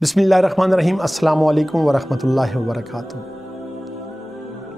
बिसमीम अल्लाम वरहमल वरक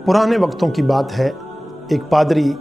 पुराने वक्तों की बात है, एक पादरी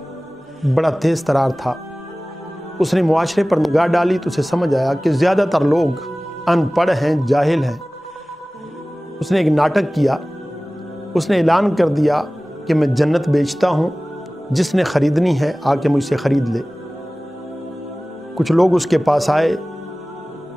बड़ा तेज़ तरार था। उसने मुआरे पर निगाह डाली तो उसे समझ आया कि ज़्यादातर लोग अनपढ़ हैं, जाहिल हैं। उसने एक नाटक किया। उसने ऐलान कर दिया कि मैं जन्नत बेचता हूँ, जिसने ख़रीदनी है, आके मुझसे ख़रीद ले। कुछ लोग उसके पास आए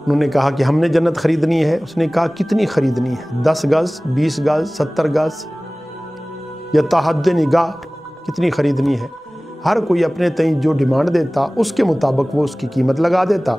उन्होंने कहा कि हमने जन्नत ख़रीदनी है। उसने कहा, कितनी ख़रीदनी है? दस गज़, बीस गज़, सत्तर गज़ या तहद निगाह, कितनी ख़रीदनी है? हर कोई अपने तई जो डिमांड देता, उसके मुताबिक वो उसकी कीमत लगा देता,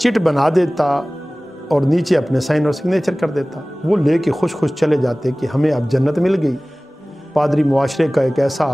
चिट बना देता और नीचे अपने साइन और सिग्नेचर कर देता। वो लेके खुश खुश चले जाते कि हमें अब जन्नत मिल गई। पादरी मुआशरे का एक ऐसा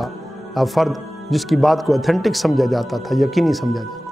फ़र्द जिसकी बात को अथेंटिक समझा जाता था, यकीनी समझा जाता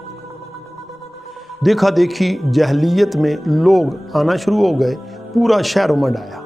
देखा देखी जहलीत में लोग आना शुरू हो गए, पूरा शहर उमड़ आया।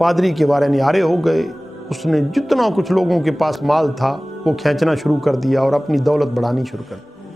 पादरी के बारे नारे हो गए। उसने जितना कुछ लोगों के पास माल था, वो खींचना शुरू कर दिया और अपनी दौलत बढ़ानी शुरू कर दी।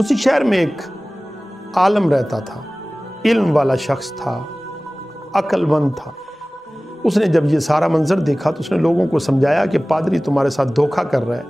उसी शहर में एक आलम रहता था। इल्म वाला शख्स था। अक्लमंद था। उसने जब ये सारा मंजर देखा तो उसने लोगों को समझाया कि पादरी तुम्हारे साथ धोखा कर रहा है।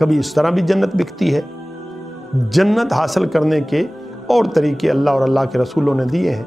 कभी इस तरह भी जन्नत बिकती है? जन्नत हासिल करने के और तरीके अल्लाह और अल्लाह के रसूलों ने दिए हैं।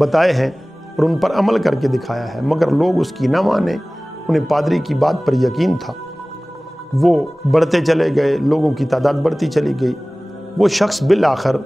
बताए हैं और उन पर अमल करके दिखाया है, मगर लोग उसकी ना माने। उन्हें पादरी की बात पर यकीन था। वो बढ़ते चले गए, लोगों की तादाद बढ़ती चली गई। वो शख्स बिल आखिर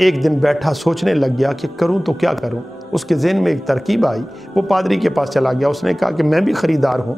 एक दिन बैठा सोचने लग गया कि करूँ तो क्या करूँ। उसके जहन में एक तरकीब आई, वो पादरी के पास चला गया। उसने कहा कि मैं भी ख़रीदार हूँ।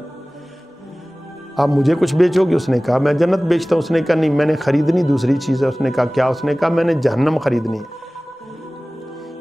आप मुझे कुछ बेचोगे? उसने कहा, मैं जन्नत बेचता हूँ। उसने कहा, नहीं, मैंने ख़रीदनी दूसरी चीज़ है। उसने कहा, क्या? उसने कहा, मैंने जहन्नम ख़रीदनी है।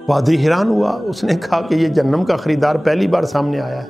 पादरी हैरान हुआ। उसने कहा कि ये जन्नम का ख़रीदार पहली बार सामने आया है।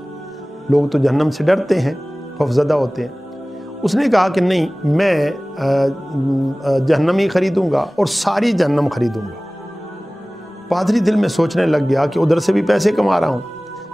लोग तो जन्नम से डरते हैं खौफजदा होते हैं। उसने कहा कि, नहीं, मैं जहन्नम ही ख़रीदूँगा और सारी जहन्नम ख़रीदूँगा। पादरी दिल में सोचने लग गया कि उधर से भी पैसे कमा रहा हूँ,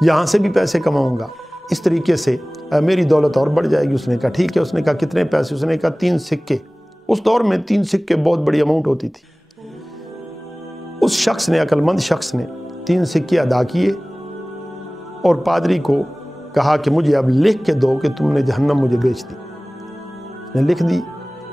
यहाँ से भी पैसे कमाऊँगा। इस तरीके से मेरी दौलत और बढ़ जाएगी। उसने कहा, ठीक है। उसने कहा, कितने पैसे? उसने कहा, तीन सिक्के। उस दौर में तीन सिक्के बहुत बड़ी अमाउंट होती थी। उस शख्स ने, अक्लमंद शख्स ने तीन सिक्के अदा किए और पादरी को कहा कि, मुझे अब लिख के दो कि तुमने जहन्नम मुझे बेच दी। ने लिख दी,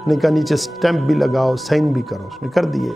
ने कहा, नीचे स्टैंप भी लगाओ साइन भी करो। उसने कर दिए।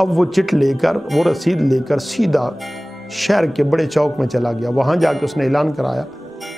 अब वो चिट लेकर, वो रसीद लेकर सीधा शहर के बड़े चौक में चला गया। वहाँ जाके उसने ऐलान कराया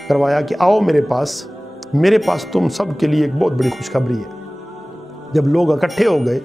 करवाया कि आओ मेरे पास मेरे पास तुम सब के लिए एक बहुत बड़ी खुशखबरी है। जब लोग इकट्ठे हो गए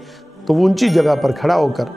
तो वो ऊँची जगह पर खड़ा होकर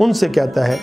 उनसे कहता है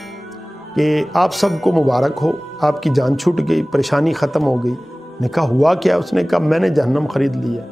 कि आप सबको मुबारक हो, आपकी जान छूट गई, परेशानी ख़त्म हो गई। ने कहा, हुआ क्या उसने? कहा, मैंने जहन्नम ख़रीद ली है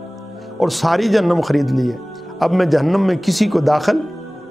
और सारी जहन्नम ख़रीद ली है। अब मैं जहन्नम में किसी को दाखिल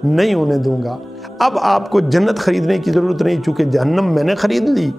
नहीं होने दूँगा। अब आपको जन्नत ख़रीदने की ज़रूरत नहीं, चूँकि जहन्नम मैंने ख़रीद ली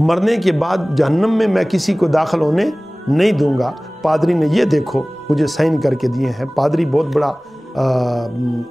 मरने के बाद जहन्नम में मैं किसी को दाखिल होने नहीं दूँगा। पादरी ने ये देखो मुझे साइन करके दिए हैं। पादरी बहुत बड़ा आ,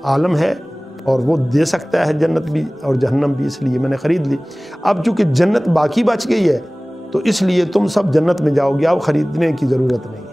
आलम है और वो दे सकता है जन्नत भी और जहन्नम भी इसलिए मैंने ख़रीद ली। अब चूँकि जन्नत बाकी बच गई है तो इसलिए तुम सब जन्नत में जाओगे। अब ख़रीदने की ज़रूरत नहीं है।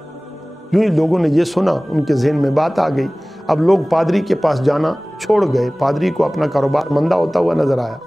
यूँ ही लोगों ने ये सुना उनके जहन में बात आ गई। अब लोग पादरी के पास जाना छोड़ गए। पादरी को अपना कारोबार मंदा होता हुआ नज़र आया।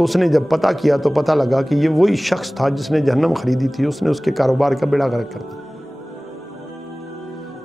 तो उसने जब पता किया तो पता लगा कि ये वही शख्स था जिसने जहन्नम खरीदी थी। उसने उसके कारोबार का बेड़ा गर्क कर दिया।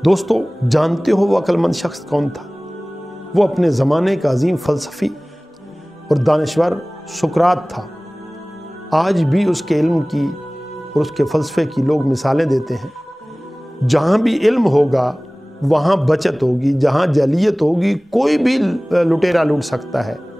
दोस्तों, जानते हो वो अक्लमंद शख्स कौन था? वो अपने ज़माने का अजीम फ़लसफ़ी और दानश्वर सुकरात था। आज भी उसके इल्म की और उसके फ़लसफ़े की लोग मिसालें देते हैं। जहाँ भी इल्म होगा, वहाँ बचत होगी। जहाँ जलीत होगी, कोई भी लुटेरा लूट सकता है।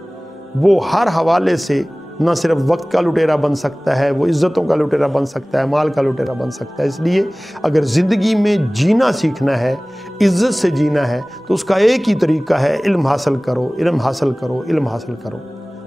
वो हर हवाले से न सिर्फ़ वक्त का लुटेरा बन सकता है, वो इज़्ज़तों का लुटेरा बन सकता है, माल का लुटेरा बन सकता है। इसलिए अगर ज़िंदगी में जीना सीखना है, इज़्ज़त से जीना है तो उसका एक ही तरीका है, इल्म हासिल करो, इल्म हासिल करो, इल्म हासिल करो।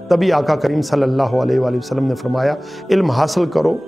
तभी आका करीम सल्लल्लाहु अलैहि वसल्लम ने फरमाया, इल्म हासिल करो,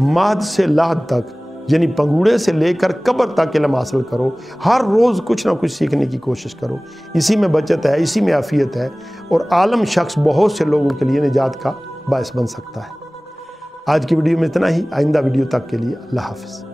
माद से लाद तक यानी पंगूड़े से लेकर कब्र तक इलम हासिल करो। हर रोज़ कुछ ना कुछ सीखने की कोशिश करो। इसी में बचत है, इसी में आफियत है और आलम शख्स बहुत से लोगों के लिए निजात का बायस बन सकता है। आज की वीडियो में इतना ही। आइंदा वीडियो तक के लिए अल्लाह हाफिज़।